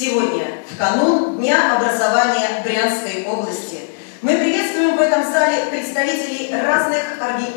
Сегодня, в канун Дня образования Брянской области, мы приветствуем в этом зале представителей разных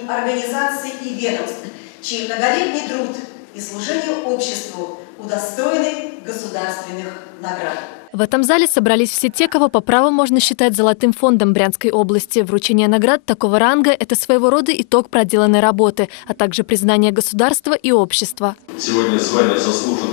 организаций и ведомств, чей многолетний труд и служение обществу удостоены государственных наград. В этом зале собрались все те, кого по праву можно считать золотым фондом Брянской области. Вручение наград такого ранга – это своего рода итог проделанной работы, а также признание государства и общества. Сегодня звание заслуженных работников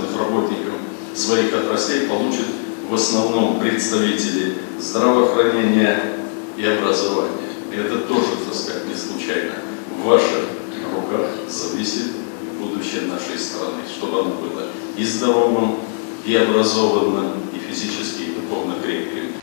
своих отраслей получат в основном представители здравоохранения и образования. И это тоже, так сказать, не случайно. В ваших руках зависит будущее нашей страны, чтобы оно было и здоровым, и образованным, физически и духовно.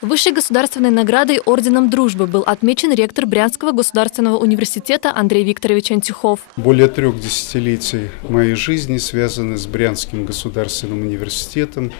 Высшей государственной наградой Орденом Дружбы был отмечен ректор Брянского государственного университета Андрей Викторович Антюхов. Более трех десятилетий моей жизни связаны с Брянским государственным университетом.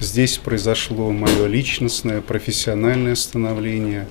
Здесь произошло мое личностное, профессиональное становление.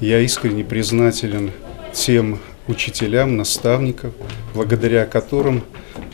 Я искренне признателен тем учителям, наставникам, благодаря которым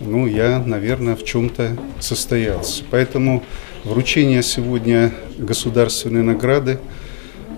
ну, я, наверное, в чем-то состоялся. Поэтому вручение сегодня государственной награды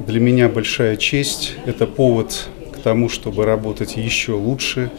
для меня большая честь. Это повод к тому, чтобы работать еще лучше,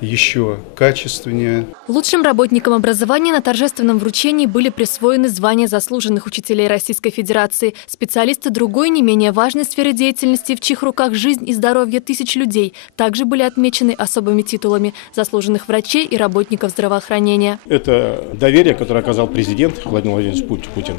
еще качественнее. Лучшим работникам образования на торжественном вручении были присвоены звания заслуженных учителей Российской Федерации, специалисты другой не менее важной сферы деятельности, в чьих руках жизнь и здоровье тысяч людей, также были отмечены особыми титулами заслуженных врачей и работников здравоохранения. Это доверие, которое оказал президент Владимир Владимирович Путин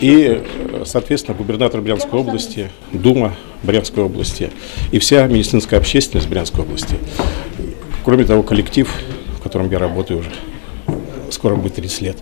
и, соответственно, губернатор Брянской области, Дума Брянской области и вся медицинская общественность Брянской области. Кроме того, коллектив, в котором я работаю уже, скоро будет 30 лет.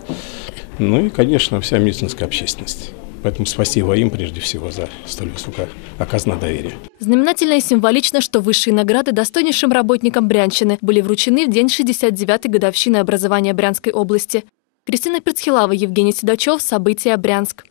Ну и, конечно, вся медицинская общественность. Поэтому спасибо им прежде всего за столь высокое оказанное доверие. Знаменательно и символично, что высшие награды достойнейшим работникам Брянщины были вручены в день 69-й годовщины образования Брянской области. Кристина Перцхилава, Евгений Седачев. События. Брянск.